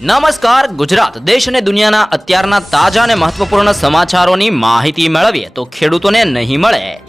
નમસ્કાર, ગુજરાત, દેશ અને દુનિયાના અત્યારના તાજા અને મહત્વપૂર્ણ સમાચારોની માહિતી મેળવીએ તો ખેડૂતોને નહીં મળે.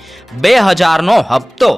બે હજારનો હપ્તો.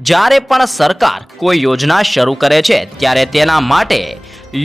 જ્યારે પણ સરકાર કોઈ યોજના શરૂ કરે છે, ત્યારે તેના માટે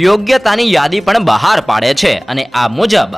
યોગ્યતાની યાદી પણ બહાર પાડે છે અને આ મુજબ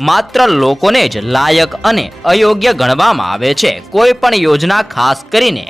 માત્ર લોકોને જ લાયક અને અયોગ્ય ગણવામાં આવે છે. કોઈ પણ યોજના ખાસ કરીને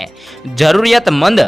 જરૂરિયાતમંદ,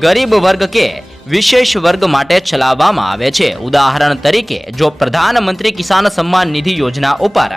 ગરીબ વર્ગ કે વિશેષ વર્ગ માટે ચલાવવામાં આવે છે. ઉદાહરણ તરીકે, જો પ્રધાનમંત્રી કિસાન સન્માન નિધિ યોજના ઉપર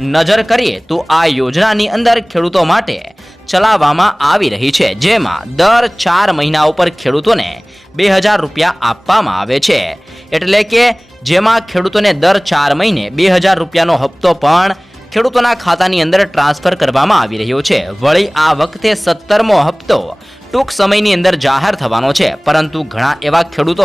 નજર કરીએ, તો આ યોજનાની અંદર ખેડૂતો માટે ચલાવવામાં આવી રહી છે, જેમાં દર ચાર મહિના ઉપર ખેડૂતોને બે હજાર રૂપિયા આપવામાં આવે છે. એટલે કે, જેમાં ખેડૂતોને દર ચાર મહિને બે હજાર રૂપિયાનો હપ્તો પણ ખેડૂતોના ખાતાની અંદર ટ્રાન્સફર કરવામાં આવી રહ્યો છે. વળી આ વખતે સત્તરમો હપ્તો ટૂંક સમયની અંદર જાહેર થવાનો છે. પરંતુ ઘણા એવા ખેડૂતો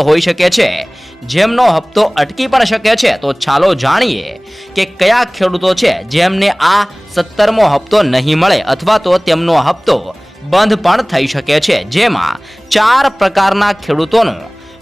હોઈ શકે છે, જેમનો હપ્તો અટકી પણ શકે છે. તો ચાલો જાણીએ કે કયા ખેડૂતો છે, જેમને આ સત્તરમો હપ્તો નહીં મળે અથવા તો તેમનો હપ્તો બંધ પણ થઈ શકે છે. જેમાં ચાર પ્રકારના ખેડૂતોનો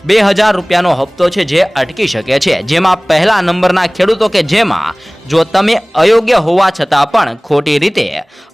બે હજાર રૂપિયાનો હપ્તો છે, જે અટકી શકે છે. જેમાં પહેલા નંબરના ખેડૂતો કે જેમાં જો તમે અયોગ્ય હોવા છતાં પણ ખોટી રીતે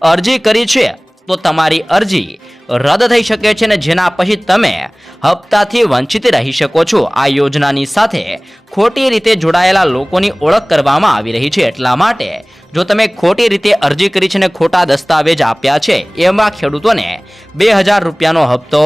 અરજી કરી છે, તો તમારી અરજી રદ થઈ શકે છે ને જેના પછી તમે હપ્તાથી વંચિત રહી શકો છો. આ યોજનાની સાથે ખોટી રીતે જોડાયેલા લોકોની ઓળખ કરવામાં આવી રહી છે. એટલા માટે જો તમે ખોટી રીતે અરજી કરી છે ને ખોટા દસ્તાવેજ આપ્યા છે એવા ખેડૂતોને બે હજાર રૂપિયાનો હપ્તો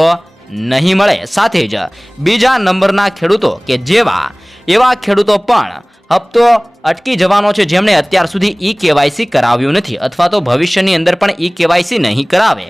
નહીં મળે. સાથે જ બીજા નંબરના ખેડૂતો કે જેવા એવા ખેડૂતો પણ હપ્તો અટકી જવાનો છે. જેમણે અત્યાર સુધી ઈ કેવાયસી કરાવ્યું નથી અથવા તો ભવિષ્યની અંદર પણ ઈ કેવાયસી નહીં કરાવે.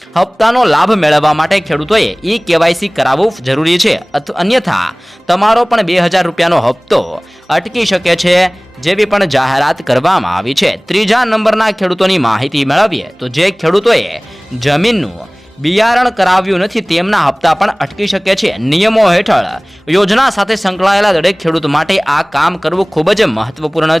હપ્તાનો લાભ મેળવવા માટે ખેડૂતોએ ઈ કેવાયસી કરાવવું જરૂરી છે. અન્યથા તમારો પણ બે હજાર રૂપિયાનો હપ્તો અટકી શકે છે જેવી પણ જાહેરાત કરવામાં આવી છે. ત્રીજા નંબરના ખેડૂતોની માહિતી મેળવીએ તો જે ખેડૂતોએ જમીનનું બિયારણ કરાવ્યું નથી, તેમના હપ્તા પણ અટકી શકે છે નિયમો હેઠળ. યોજના સાથે સંકળાયેલા દરેક ખેડૂત માટે આ કામ કરવું ખૂબ જ મહત્વપૂર્ણ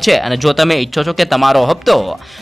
છે. અને જો તમે ઈચ્છો છો કે તમારો હપ્તો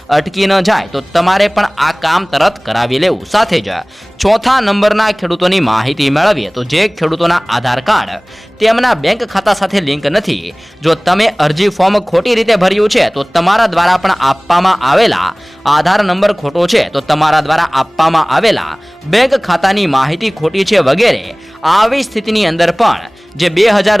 અટકી ન જાય, તો તમારે પણ આ કામ તરત કરાવી લેવું. સાથે જ ચોથા નંબરના ખેડૂતોની માહિતી મેળવીએ, તો જે ખેડૂતોના આધાર કાર્ડ તેમના બેંક ખાતા સાથે લિંક નથી. જો તમે અરજી ફોર્મ ખોટી રીતે ભર્યું છે, તો તમારા દ્વારા પણ આપવામાં આવેલા આધાર નંબર ખોટો છે, તો તમારા દ્વારા આપવામાં આવેલા બેંક ખાતાની માહિતી ખોટી છે વગેરે આવી સ્થિતિની અંદર પણ જે બે હજાર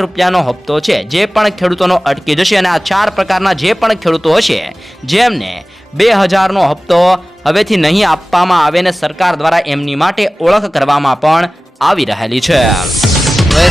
રૂપિયાનો હપ્તો છે, જે પણ ખેડૂતોનો અટકી જશે અને આ ચાર પ્રકારના જે પણ ખેડૂતો હશે, જેમને બે હજારનો હપ્તો હવેથી નહીં આપવામાં આવે ને સરકાર દ્વારા એમની માટે ઓળખ કરવામાં પણ આવી રહેલી છે.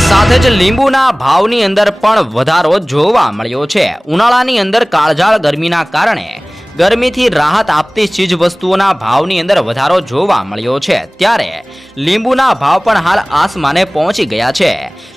સાથે જ લીંબુના ભાવની અંદર પણ વધારો જોવા મળ્યો છે. ઉનાળાની અંદર કાળઝાળ ગરમીના કારણે ગરમીથી રાહત આપતી ચીજ વસ્તુઓના ભાવની અંદર વધારો જોવા મળ્યો છે. ત્યારે લીંબુના ભાવ પણ હાલ આસમાને પહોંચી ગયા છે.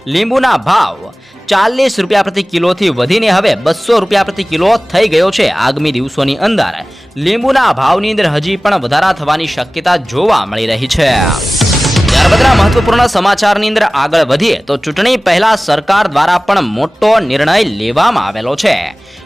લીંબુના ભાવ ચાલીસ રૂપિયા પ્રતિ કિલોથી વધીને હવે બસો રૂપિયા પ્રતિ કિલો થઈ ગયો છે. આગામી દિવસોની અંદર લીંબુના ભાવની અંદર હજી પણ વધારા થવાની શક્યતા જોવા મળી રહી છે. ત્યારબાદના મહત્વપૂર્ણ સમાચારની અંદર આગળ વધીએ તો ચૂંટણી પહેલા સરકાર દ્વારા પણ મોટો નિર્ણય લેવામાં આવેલો છે.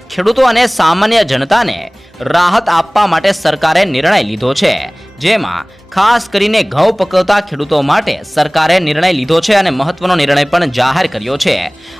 ખેડૂતો અને સામાન્ય જનતાને રાહત આપવા માટે સરકારે નિર્ણય લીધો છે. જેમાં ખાસ કરીને ઘઉં પકવતા ખેડૂતો માટે સરકારે નિર્ણય લીધો છે અને મહત્વનો નિર્ણય પણ જાહેર કર્યો છે.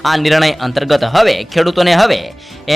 આ નિર્ણય અંતર્ગત હવે ખેડૂતોને હવે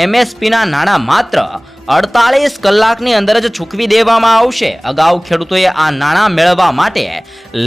એમએસપીના નાણાં માત્ર અડતાલીસ કલાકની અંદર જ ચૂકવી દેવામાં આવશે. અગાઉ ખેડૂતોએ આ નાણાં મેળવવા માટે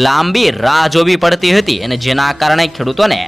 લાંબી રાહ જોવી પડતી હતી અને જેના કારણે ખેડૂતોને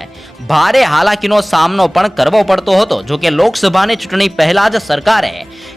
ભારે હાલાકીનો સામનો પણ કરવો પડતો હતો. જો કે લોકસભાની ચૂંટણી પહેલા જ સરકારે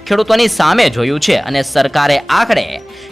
ખેડૂતોની સામે જોયું છે અને સરકારે આખરે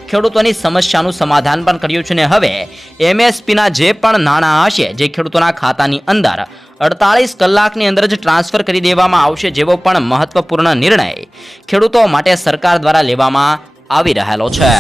ખેડૂતોની સમસ્યાનું સમાધાન પણ કર્યું છે ને હવે એમએસપીના જે પણ નાણાં હશે જે ખેડૂતોના ખાતાની અંદર અડતાલીસ કલાકની અંદર જ ટ્રાન્સફર કરી દેવામાં આવશે જેવો પણ મહત્વપૂર્ણ નિર્ણય ખેડૂતો માટે સરકાર દ્વારા લેવામાં આવી રહેલો છે.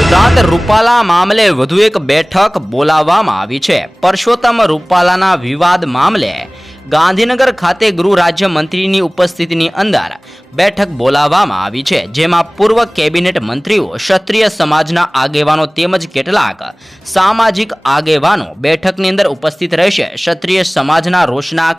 ઉપરાંત રૂપાલા મામલે વધુ એક બેઠક બોલાવવામાં આવી છે. પરસોત્તમ રૂપાલાના વિવાદ મામલે ગાંધીનગર ખાતે ગૃહ રાજ્યમંત્રીની ઉપસ્થિતિની અંદર બેઠક બોલાવવામાં આવી છે, જેમાં પૂર્વ કેબિનેટ મંત્રીઓ, ક્ષત્રિય સમાજના આગેવાનો તેમજ કેટલાક સામાજિક આગેવાનો બેઠકની અંદર ઉપસ્થિત રહેશે. ક્ષત્રિય સમાજના રોષના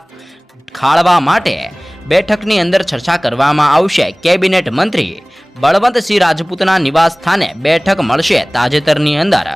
ખાળવા માટે બેઠકની અંદર ચર્ચા કરવામાં આવશે. કેબિનેટ મંત્રી બળવંતસિંહ રાજપૂતના નિવાસ સ્થાને બેઠક મળશે. તાજેતરની અંદર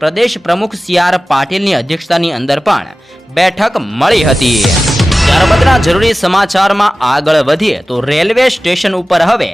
પ્રદેશ પ્રમુખ સી આર પાટીલની અધ્યક્ષતાની અંદર પણ બેઠક મળી હતી. ત્યારબાદના જરૂરી સમાચારમાં આગળ વધીએ તો રેલવે સ્ટેશન ઉપર હવે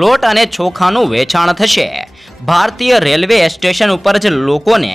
લોટ અને ચોખાનું વેચાણ થશે. ભારતીય રેલવે સ્ટેશન ઉપર જ લોકોને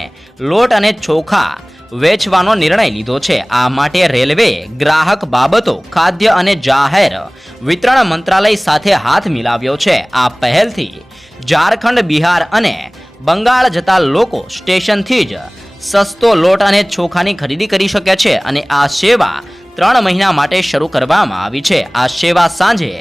લોટ અને ચોખા વેચવાનો નિર્ણય લીધો છે. આ માટે રેલવે ગ્રાહક બાબતો, ખાદ્ય અને જાહેર વિતરણ મંત્રાલય સાથે હાથ મિલાવ્યો છે. આ પહેલથી ઝારખંડ, બિહાર અને બંગાળ જતા લોકો સ્ટેશનથી જ સસ્તો લોટ અને ચોખાની ખરીદી કરી શકે છે અને આ સેવા ત્રણ મહિના માટે શરૂ કરવામાં આવી છે. આ સેવા સાંજે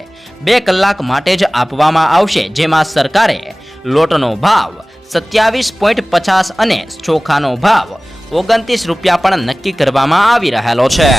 બે કલાક માટે જ આપવામાં આવશે, જેમાં સરકારે લોટનો ભાવ સત્યાવીસ પોઈન્ટ પચાસ અને ચોખાનો ભાવ ઓગણત્રીસ રૂપિયા પણ નક્કી કરવામાં આવી રહેલો છે.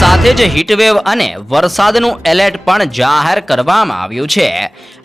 સાથે જ હીટવેવ અને વરસાદનું એલર્ટ પણ જાહેર કરવામાં આવ્યું છે.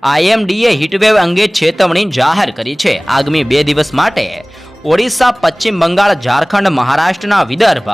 આઈએમડીએ હીટવેવ અંગે ચેતવણી જાહેર કરી છે. આગામી બે દિવસ માટે ઓડિશા, પશ્ચિમ બંગાળ, ઝારખંડ, મહારાષ્ટ્રના વિદર્ભ,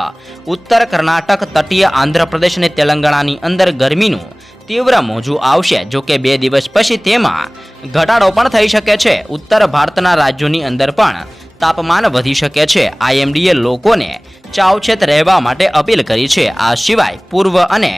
ઉત્તર કર્ણાટક, તટીય આંધ્રપ્રદેશ અને તેલંગાણાની અંદર ગરમીનું તીવ્ર મોજું આવશે. જો કે બે દિવસ પછી તેમાં ઘટાડો પણ થઈ શકે છે. ઉત્તર ભારતના રાજ્યોની અંદર પણ તાપમાન વધી શકે છે. આઈએમડીએ લોકોને ચાવચેત રહેવા માટે અપીલ કરી છે. આ સિવાય પૂર્વ અને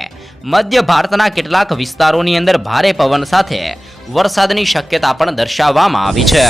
મધ્ય ભારતના કેટલાક વિસ્તારોની અંદર ભારે પવન સાથે વરસાદની શક્યતા પણ દર્શાવવામાં આવી છે.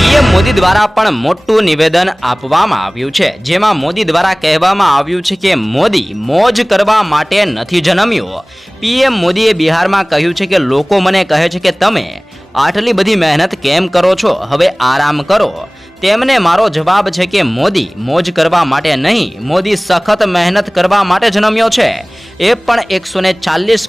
પીએમ મોદી દ્વારા પણ મોટું નિવેદન આપવામાં આવ્યું છે. જેમાં મોદી દ્વારા કહેવામાં આવ્યું છે કે મોદી મોજ કરવા માટે નથી જન્મ્યો. પીએમ મોદીએ બિહારમાં કહ્યું છે કે લોકો મને કહે છે કે તમે આટલી બધી મહેનત કેમ કરો છો? હવે આરામ કરો. તેમને મારો જવાબ છે કે મોદી મોજ કરવા માટે નહીં, મોદી સખત મહેનત કરવા માટે જન્મ્યો છે. એ પણ એકસો ચાલીસ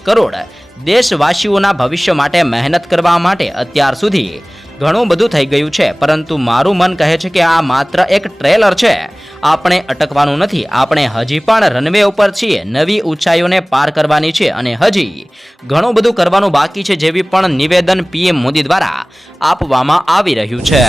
કરોડ દેશવાસીઓના ભવિષ્ય માટે મહેનત કરવા માટે અત્યાર સુધી ઘણું બધું થઈ ગયું છે, પરંતુ મારું મન કહે છે કે આ માત્ર એક ટ્રેલર છે. આપણે અટકવાનું નથી, આપણે હજી પણ રનવે ઉપર છીએ, નવી ઊંચાઈઓને પાર કરવાની છે અને હજી ઘણું બધું કરવાનું બાકી છે જેવી પણ નિવેદન પીએમ મોદી દ્વારા આપવામાં આવી રહ્યું છે.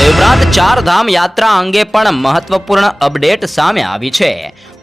તે ઉપરાંત ચારધામ યાત્રા અંગે પણ મહત્વપૂર્ણ અપડેટ સામે આવી છે.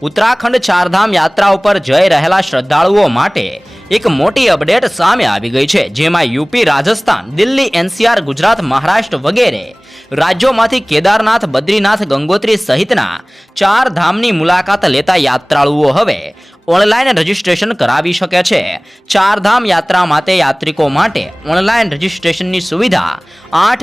ઉત્તરાખંડ ચારધામ યાત્રા ઉપર જઈ રહેલા શ્રદ્ધાળુઓ માટે એક મોટી અપડેટ સામે આવી ગઈ છે, જેમાં યુપી, રાજસ્થાન, દિલ્હી, એનસીઆર, ગુજરાત, મહારાષ્ટ્ર વગેરે રાજ્યોમાંથી કેદારનાથ, બદ્રીનાથ, ગંગોત્રી સહિતના ચાર ધામની મુલાકાત લેતા યાત્રાળુઓ હવે ઓનલાઈન રજીસ્ટ્રેશન કરાવી શકે છે. ચારધામ યાત્રા માટે યાત્રિકો માટે ઓનલાઈન રજીસ્ટ્રેશનની સુવિધા આઠ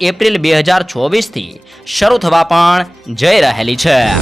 એપ્રિલ બે હજાર ચોવીસથી શરૂ થવા પણ જઈ રહેલી છે.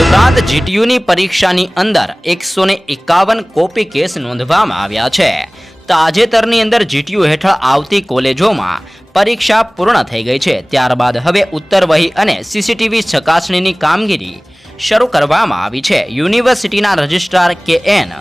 ઉપરાંત જીટીયુની પરીક્ષાની અંદર એકસો એકાવન કોપી કેસ નોંધવામાં આવ્યા છે. તાજેતરની અંદર જીટીયુ હેઠળ આવતી કોલેજોમાં પરીક્ષા પૂર્ણ થઈ ગઈ છે. ત્યારબાદ હવે ઉત્તર વહી અને સીસીટીવી ચકાસણીની કામગીરી શરૂ કરવામાં આવી છે. યુનિવર્સિટીના રજિસ્ટ્રાર કે એન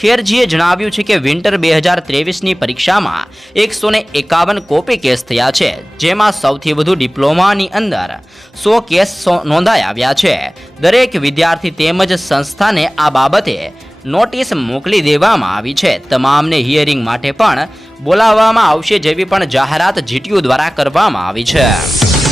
ખેરજીએ જણાવ્યું છે કે વિન્ટર બે હજાર ત્રેવીસની પરીક્ષામાં એકસો એકાવન કોપી કેસ થયા છે, જેમાં સૌથી વધુ ડિપ્લોમાની અંદર સો કેસ નોંધાઈ આવ્યા છે. દરેક વિદ્યાર્થી તેમજ સંસ્થાને આ બાબતે નોટિસ મોકલી દેવામાં આવી છે. તમામને હિયરિંગ માટે પણ બોલાવવામાં આવશે જેવી પણ જાહેરાત જીટીયુ દ્વારા કરવામાં આવી છે.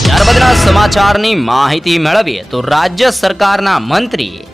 ત્યારબાદના સમાચારની માહિતી મેળવીએ તો રાજ્ય સરકારના મંત્રી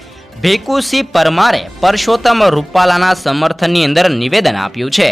ભેકુસિંહ પરમારે પરસોત્તમ રૂપાલાના સમર્થનની અંદર નિવેદન આપ્યું છે.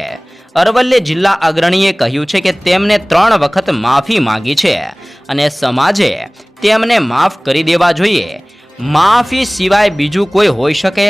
અરવલ્લી જિલ્લા અગ્રણીએ કહ્યું છે કે તેમને ત્રણ વખત માફી માંગી છે અને સમાજે તેમને માફ કરી દેવા જોઈએ. માફી સિવાય બીજું કોઈ હોઈ શકે?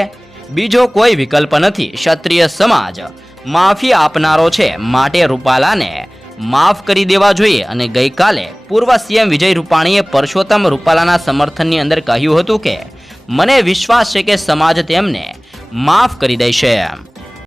બીજો કોઈ વિકલ્પ નથી, ક્ષત્રિય સમાજ. માફી આપનારો છે, માટે રૂપાલાને માફ કરી દેવા જોઈએ. અને ગઈકાલે પૂર્વ સીએમ વિજય રૂપાણીએ પરસોત્તમ રૂપાલાના સમર્થનની અંદર કહ્યું હતું કે, મને વિશ્વાસ છે કે સમાજ તેમને માફ કરી દેશે.